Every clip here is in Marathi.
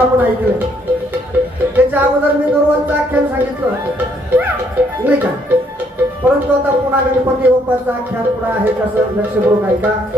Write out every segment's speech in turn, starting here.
आपण ऐकलं. त्याच्या अगोदर मी दुर्वांचं आख्यान सांगितलं नाही का? परंतु आता पुन्हा गणपती बाप्पाचं आख्यान पुन्हा आहे कसं लक्षपूर्वक ऐका.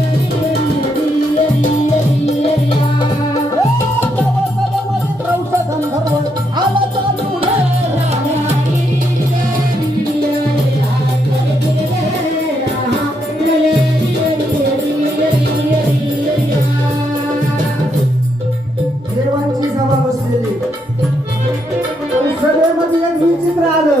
एक विचित्र आलं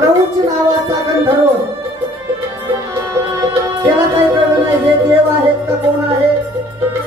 रौच नावाचा गंधर्व त्याला काही कळलं नाही हे देव आहेत का कोण आहे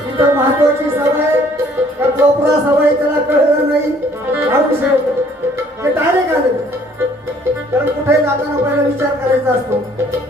इथं महत्वाची सवय का कोपरा सवय त्याला कळलं नाही ते डायरेक्ट आले कारण कुठे जाताना पहिला विचार करायचा असतो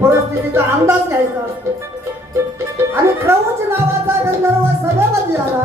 परिस्थितीचा अंदाज घ्यायचा असतो आणि क्रौच नावाचा गंधर्व सभेमध्ये आला.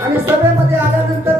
आणि सभेमध्ये आल्यानंतर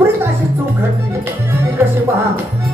विपरीत अशी चूक घडली. ती कशी पहा?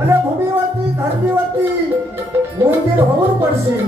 म्हणजे भूमीवरती धरतीवरती मंदिर होऊन पडशील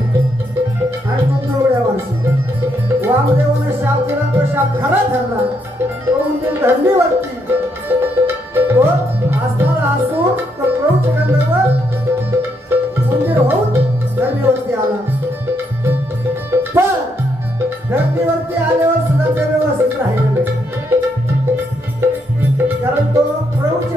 आणि तू उड्या मारशील वामदेवाने शाप दिला तो शाप खरा ठरला. तो मंदिर धरणीवरती तो असणारा असून तो प्रौढ गंधर्व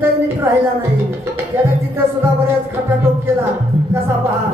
नाही नीट राहिला नाही त्याने तिथे सुद्धा बऱ्याच खटाटोप केला कसा पहा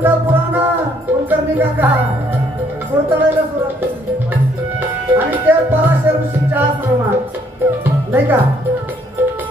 ग्रंथ पुराणा कुलकर्णी काका कोरतडायला सुरुवात आणि ते पराशर ऋषीच्या आश्रमात नाही का?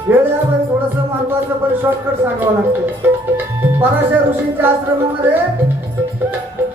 वेळेवर थोडस महत्वाचं पण शॉर्टकट सांगावं लागतं. पराशर ऋषीच्या आश्रमामध्ये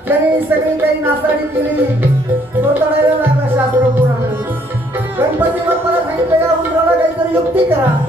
त्यांनी सगळी काही नासाडी केली. तो तळायला लागला शास्त्र पुराण गणपती बाप्पाला सांगितलं या उंदराला काहीतरी युक्ती करा.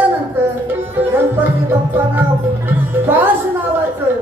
सांगितल्यानंतर गणपती बाप्पाना पाश नावाचं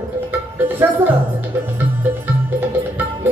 शस्त्र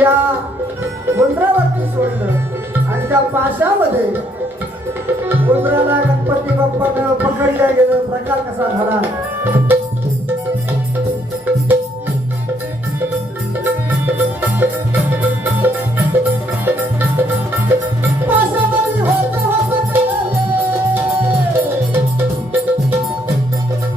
या गुंद्रावरती सोडलं. आणि त्या पाशामध्ये उंदराला गणपती बाप्पानं पकडल्या गेलं. प्रकार कसा झाला?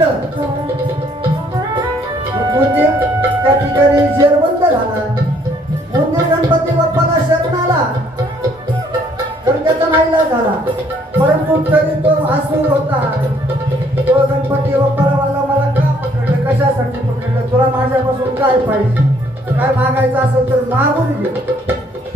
पाशामध्ये पकडलं त्या ठिकाणी जेरबंद झाला उंदीर गणपती बाप्पाला शरण आला तर त्याचा नाहीला झाला. परंतु तरी तो आसूर होता. तो गणपती बाप्पाला मला मला का पकडलं? कशासाठी पकडलं? तुला माझ्यापासून काय पाहिजे? काय मागायचं असेल तर मागून घे.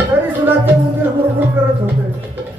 तरी सुद्धा ते मंदिर हुरहुर करत होते.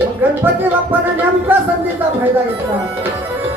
मग गणपती बाप्पाने नेमका संधीचा फायदा घेतला.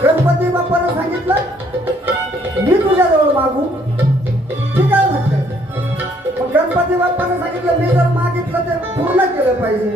गणपती बाप्पानं सांगितलं मी तुझ्याजवळ मागू. ठीक आहे म्हटलं मग गणपती बाप्पानं सांगितलं मी जर मागितलं ते पूर्ण केलं पाहिजे.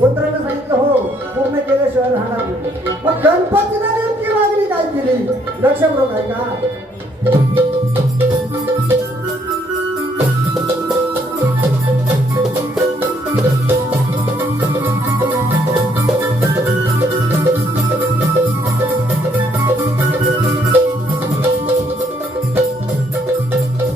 मंत्रानं सांगितलं हो पूर्ण केलं केल्याशिवाय राहणार मग गणपतीला नेमकी मागणी काय केली? लक्षपूर्वक आहे का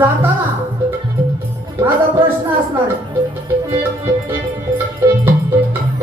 जाताना माझा प्रश्न असणार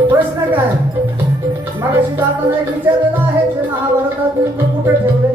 प्रश्न काय? मगाशी जाताना एक विचारलेला आहे जे महाभारतात कुठे ठेवले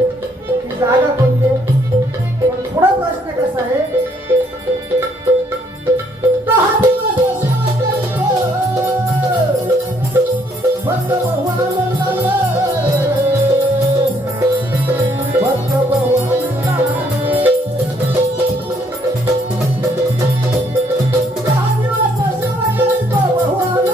ती जागा कोणती पण पुढा प्रश्न कसा आहे?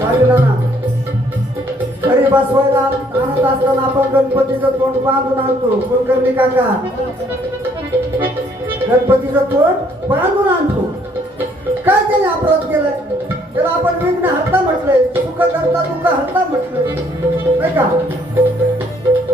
बाजूला ना. घरी बसवायला आणत असताना आपण गणपतीचं तोंड बांधून आणतो. कुलकर्णी काका? गणपतीचं तोंड बांधून आणतो. काय त्याने अपराध केलाय? त्याला आपण विघ्न हरता म्हटलंय सुख करता दुःख हरता म्हटलंय. नाही का?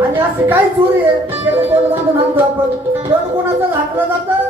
आणि अशी काय चोरी आहे? त्याने तोंड बांधून आणतो आपण. तोंड कोणाचं झाकलं जातं?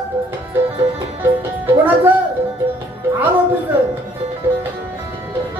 कोणाचं? आरोपीचं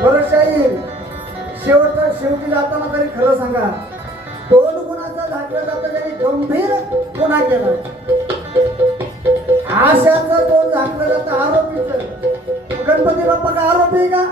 बरं शाहीर शेवट शेवटी जाताना तरी खरं सांगा तोंड गुणाचा झाकलं जातं त्यांनी गंभीर गुन्हा केला. आशाचा तोंड झाकलं जातं आरोपीच. गणपती बाप्पा का आरोपी आहे का?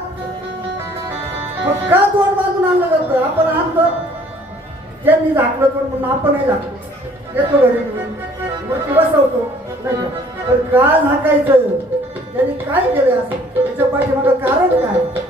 मग का तोंड बाजून आणलं जातं. आपण आणतो. त्यांनी झाकलं तोंड म्हणून आपणही झाकतो येतो घरी. मग ती बसवतो. नाही का? तर का झाकायचं? त्यांनी काय केलं असं? त्याच्या पाठीमागं कारण काय?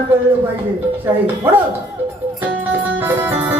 लोकांना कळलं पाहिजे शाही. म्हणून.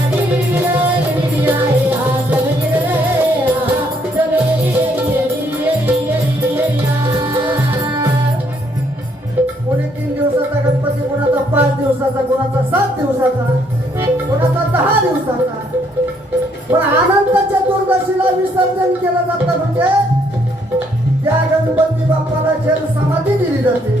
म्हणजे त्या गणपती बाप्पाला जल समाधी दिली जाते.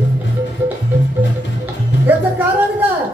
याच कारण काय?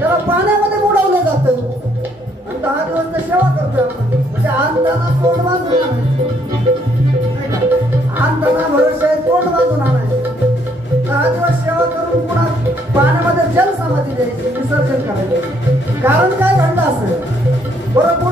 त्याला पाण्यामध्ये बुडवलं जातं. आणि दहा दिवस सेवा करतो म्हणजे त्या तोंड बांधून आणायचं. नाही का? भरोसा तोंड बांधून आणायचं. दहा दिवस सेवा करून पुन्हा पाण्यामध्ये जल समाधी द्यायची विसर्जन करायचं. कारण काय घडलं असं बरोबर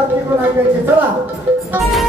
दोन्ही प्रश्नाचे उत्तर आपल्याला पार्टीकडून ऐकायचे चला